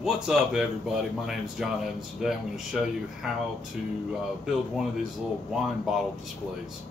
What's up everybody? My name is John Evans. Today I'm going to show you how to uh, build one of these little wine bottle displays.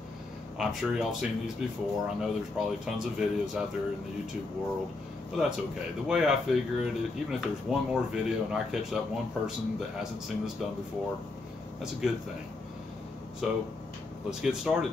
I'm sure y'all seen these before. I know there's probably tons of videos out there in the YouTube world, but that's okay. The way I figure it, even if there's one more video and I catch that one person that hasn't seen this done before, that's a good thing. So let's get started.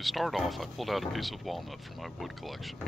To start off, I pulled out a piece of walnut from my wood collection.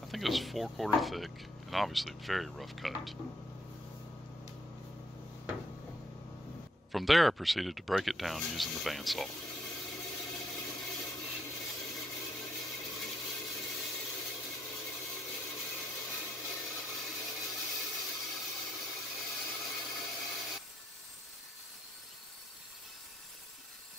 I think it was four quarter thick and obviously very rough cut. From there I proceeded to break it down using the bandsaw.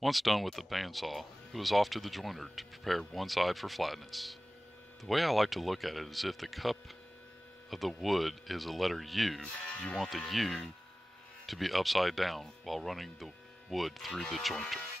Once done with the bandsaw, it was off to the jointer to prepare one side for flatness. The way I like to look at it is if the cup of the wood is a letter U, you want the U to be upside down while running the wood through the jointer.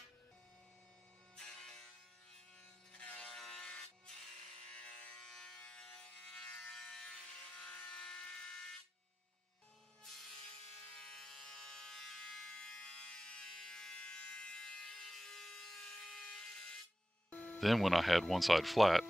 Then when I had one side flat,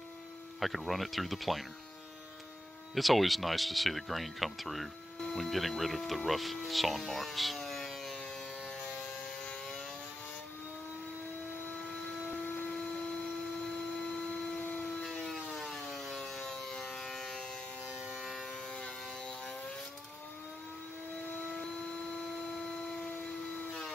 I could run it through the planer. It's always nice to see the grain come through when getting rid of the rough sawn marks.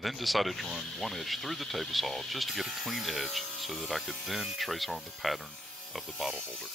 I then decided to run one edge through the table saw just to get a clean edge so that I could then trace on the pattern of the bottle holder.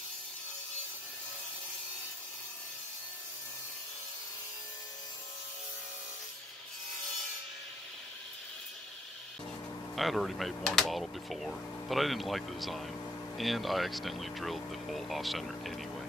I had already made one bottle before, but I didn't like the design, and I accidentally drilled the hole off center anyway.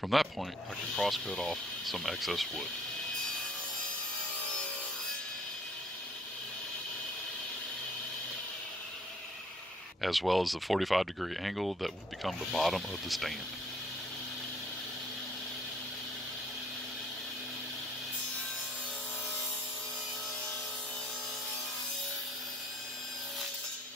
From that point, I could cross cut off some excess wood. As well as the 45 degree angle that would become the bottom of the stand.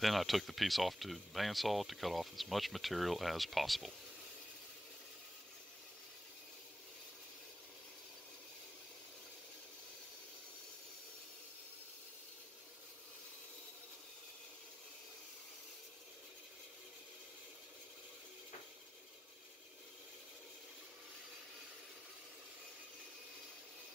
Then I took the piece off to the bandsaw to cut off as much material as possible.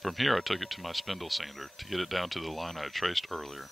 From here I took it to my spindle sander to get it down to the line I had traced earlier.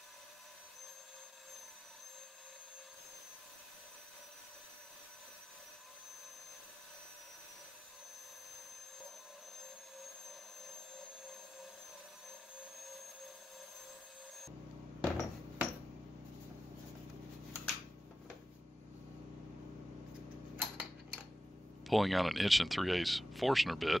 Pulling out an inch and 3 eighths Forstner bit,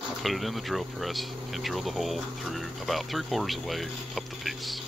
I put it in the drill press and drilled the hole through about three quarters of the way up the piece.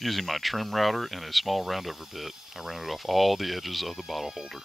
Using my trim router and a small roundover bit, I rounded off all the edges of the bottle holder.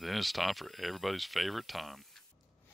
Then it's time for everybody's favorite time.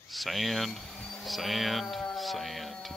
Sand, sand, sand.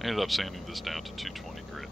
I ended up sanding this down to 220 grit.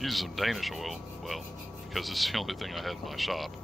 Using some Danish oil, well, because it's the only thing I had in my shop.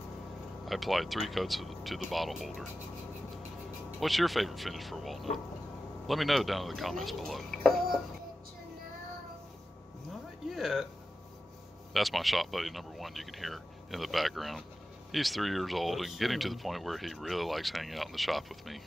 I applied three coats to the bottle holder. What's your favorite finish for walnut? Let me know down in the comments below. Not yet. That's my shop buddy number one you can hear in the background. He's three years old and getting to the point where he really likes hanging out in the shop with me.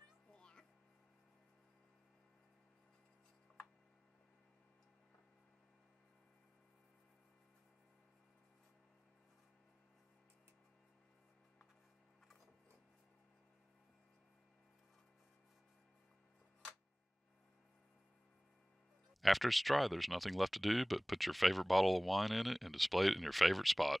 After it's dry, there's nothing left to do but put your favorite bottle of wine in it and display it in your favorite spot.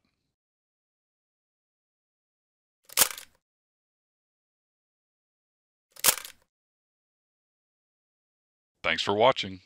Thanks for watching.